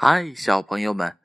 嗨，小朋友们，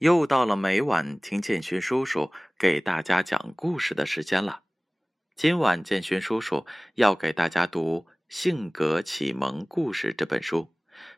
又到了每晚听建勋叔叔给大家讲故事的时间了。今晚建勋叔叔要给大家读《性格启蒙故事》这本书。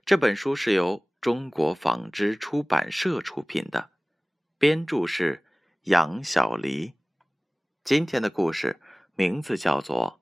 这本书是由中国纺织出版社出品的，编著是杨小黎。今天的故事名字叫做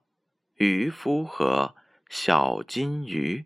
《渔夫和小金鱼》。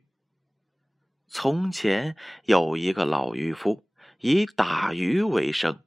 从前有一个老渔夫，以打鱼为生。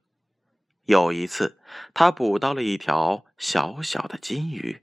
有一次，他捕到了一条小小的金鱼。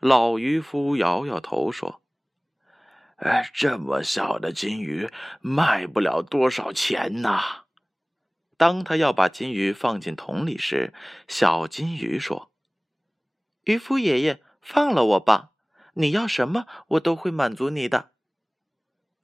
老渔夫摇摇头说：“哎，这么小的金鱼卖不了多少钱呐。”当他要把金鱼放进桶里时，小金鱼说：“渔夫爷爷，放了我吧！你要什么，我都会满足你的。”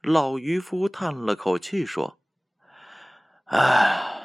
老渔夫叹了口气说：“唉，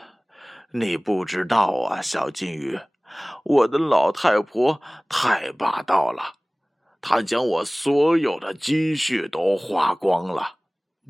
你不知道啊，小金鱼，我的老太婆太霸道了，她将我所有的积蓄都花光了，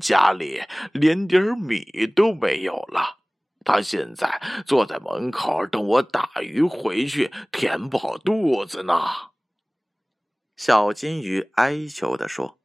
家里连点米都没有了。她现在坐在门口等我打鱼回去填饱肚子呢。”小金鱼哀求的说。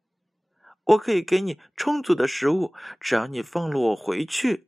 我可以给你充足的食物，只要你放了我回去。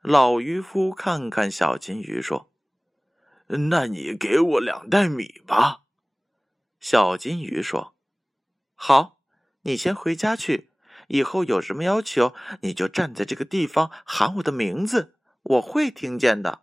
老渔夫看看小金鱼说：“那你给我两袋米吧。”小金鱼说：“好，你先回家去。以后有什么要求，你就站在这个地方喊我的名字，我会听见的。”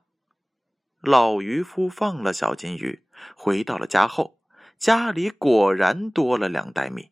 老渔夫放了小金鱼，回到了家后，家里果然多了两袋米。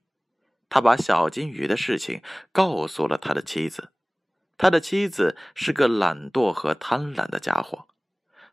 他把小金鱼的事情告诉了他的妻子，他的妻子是个懒惰和贪婪的家伙，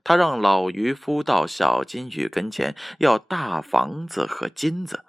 他让老渔夫到小金鱼跟前要大房子和金子。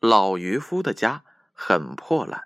老渔夫的家很破烂，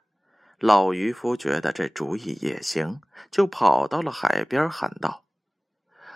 老渔夫觉得这主意也行，就跑到了海边喊道：“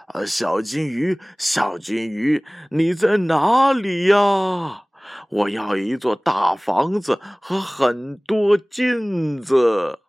啊，小金鱼，小金鱼，你在哪里呀？”我要一座大房子和很多金子。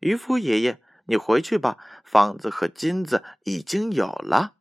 渔夫爷爷，你回去吧，房子和金子已经有了。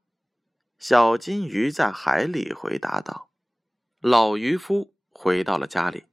小金鱼在海里回答道。老渔夫回到了家里，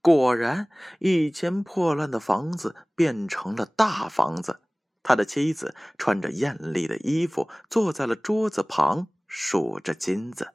果然，以前破烂的房子变成了大房子。他的妻子穿着艳丽的衣服，坐在了桌子旁，数着金子。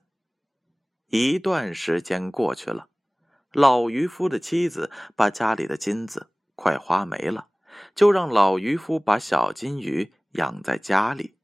一段时间过去了，老渔夫的妻子把家里的金子快花没了，就让老渔夫把小金鱼养在家里，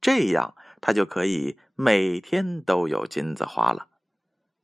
这样他就可以每天都有金子花了。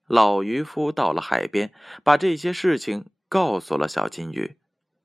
老渔夫到了海边，把这些事情告诉了小金鱼，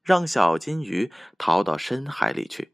让小金鱼逃到深海里去。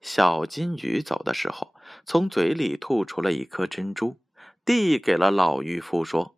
小金鱼走的时候，从嘴里吐出了一颗珍珠。递给了老渔夫，说：“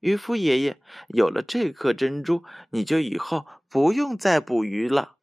渔夫爷爷，有了这颗珍珠，你就以后不用再捕鱼了。”“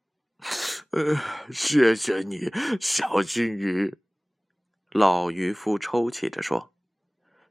呃，谢谢你，小金鱼。”老渔夫抽泣着说。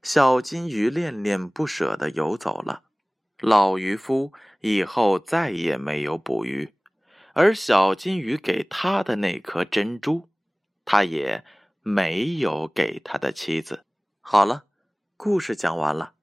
小金鱼恋恋不舍的游走了。老渔夫以后再也没有捕鱼，而小金鱼给他的那颗珍珠，他也没有给他的妻子。好了，故事讲完了，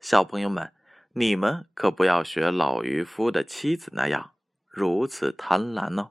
小朋友们，你们可不要学老渔夫的妻子那样如此贪婪哦！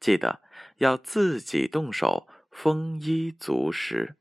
记得要自己动手丰衣足食。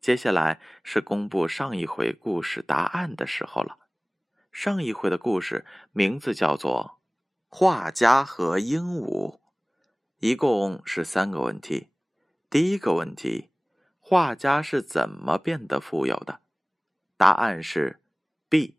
接下来是公布上一回故事答案的时候了。上一回的故事名字叫做《画家和鹦鹉》，一共是三个问题。第一个问题。画家是怎么变得富有的？答案是 B，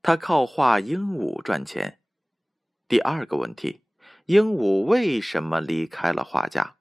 他靠画鹦鹉赚钱。第二个问题，鹦鹉为什么离开了画家？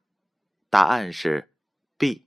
答案是 B，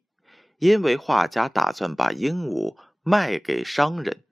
因为画家打算把鹦鹉卖给商人。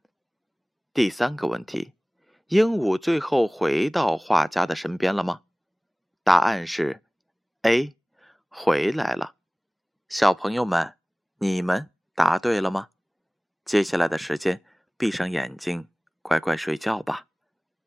第三个问题，鹦鹉最后回到画家的身边了吗？答案是 A，回来了。小朋友们。你们答对了吗？接下来的时间，闭上眼睛，乖乖睡觉吧。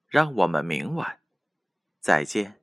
让我们明晚再见。